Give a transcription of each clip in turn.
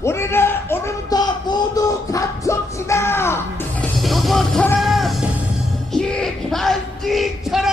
우리는 오늘부터 모두 감췄시다. 누구처럼 김현진처럼.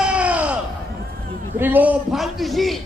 그리고 반드시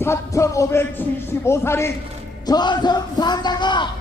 4575살인 저승사자가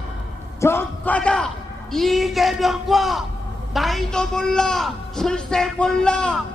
정과자 이재명과 나이도 몰라 출생 몰라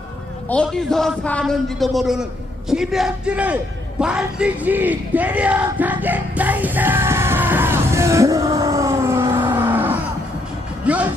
어디서 사는지도 모르는 김현진을 반드시 데려가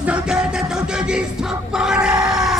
윤석열 대통령이 석방하라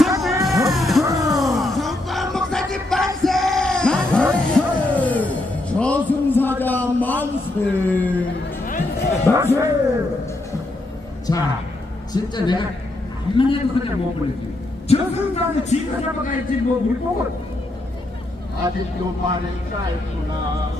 석방 목사님 만세 저승사자 만세 자, 진짜 내가 한만 해도 그냥 못 보내지. 저승사는 지가 잡아가야지 뭐 물복을. 아직도 말이 짧구나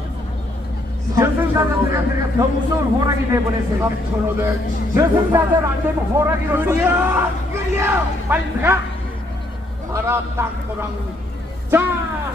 저승사자들한테 내가 더 무서운 호랑이 돼버렸어. 3500 저승사자를 안 되면 호랑이로 끓여 끓여 빨리 들어가. 바라 땅고랑 자,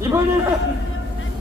이번에는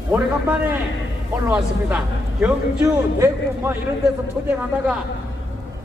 오래간만에 올라왔습니다. 경주, 대구 뭐 이런 데서 투쟁하다가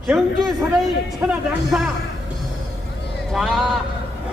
경주에 살아이 천하장사. 자,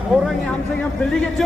호랑이 함성이 들리겠죠?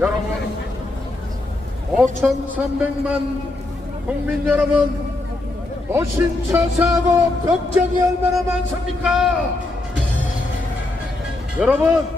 여러분, 5,300만 국민 여러분, 노심초사하고 걱정이 얼마나 많습니까? 여러분,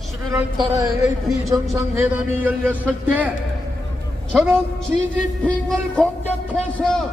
11월 달에 AP 정상회담이 열렸을 때 저는 지진핑을 공격해서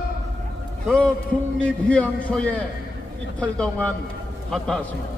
그 국립휴양소에 이틀 동안 갔다 왔습니다.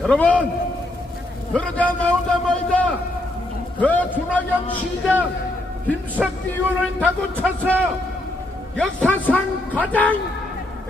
여러분, 그러자 나오자 마이자 그 준하경 시장 김석기 의원을 타고 쳐서 역사상 가장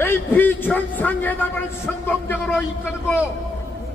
AP 정상회담을 성공적으로 이끌고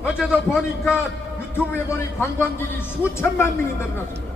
어제도 보니까 유튜브에 보니 관광객이 수천만 명이 늘어났습니다.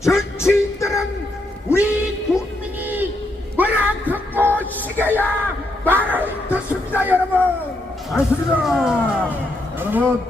정치인들은 우리 국민이 뭐라 갖고 시겨야 말을 듣습니다 여러분 맞습니다 여러분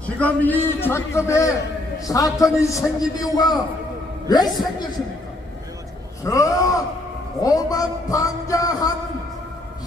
지금 이 작금에 사건이 생긴 이유가 왜 생겼습니까? 저 오만방자한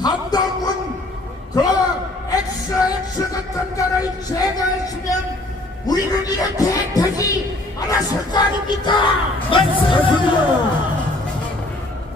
한동훈 그 XX 같은 거를 제거했으면 우리는 이렇게 되지 않았을 거 아닙니까? 맞습니다.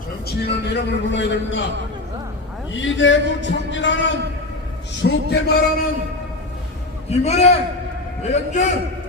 정치인은 이름을 불러야 됩니다. 이대부 총리라는 쉽게 말하는 김은혜, 배현준,